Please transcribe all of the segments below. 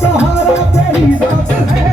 ਸਹਾਰਾ ਤੇਰੀ ਸਾਥ ਹੈ।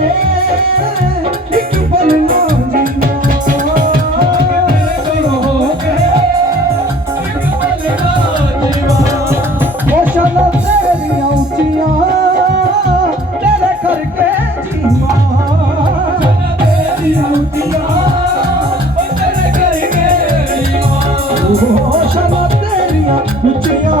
ਸ਼ਾਨਾ ਤੇਰੀਆਂ ਉੱਚੀਆਂ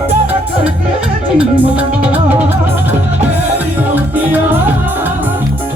ਤੇਰਾ ਕਰਕੇ ਜੀਵਾਂ ਤੇਰੀਆਂ ਉੱਚੀਆਂ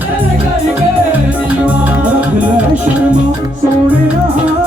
ਤੇਰੇ ਕਰਕੇ ਜੀਵਾਂ ਰੱਖ ਲੈ ਸ਼ਰਮ ਸੋਹਣਿਆ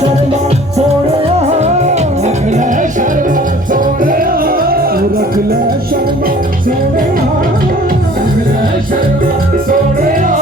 ਸ਼ਰਮਾ ਸੋਹਣਿਆ ਰੱਖ ਲੈ ਸ਼ਰਮਾ ਸੋਹਣਿਆ। ਰੱਖ ਲੈ ਸ਼ਰਮਾ ਸੋਹਣਿਆ। ਰੱਖ ਲੈ ਸ਼ਰਮਾ ਸੋਹਣਿਆ।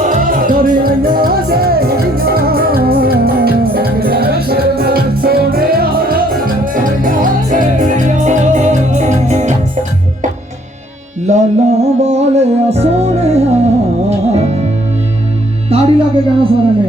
ਕਰਿਆ ਨਾ ਲਾਲਾ ਵਾਲਿਆ ਸੋਹਣਿਆ। ਤਾੜੀ ਲਾ ਕੇ ਗਾਣਾ ਸਾਰਿਆਂ ਨੇ।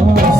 Oh.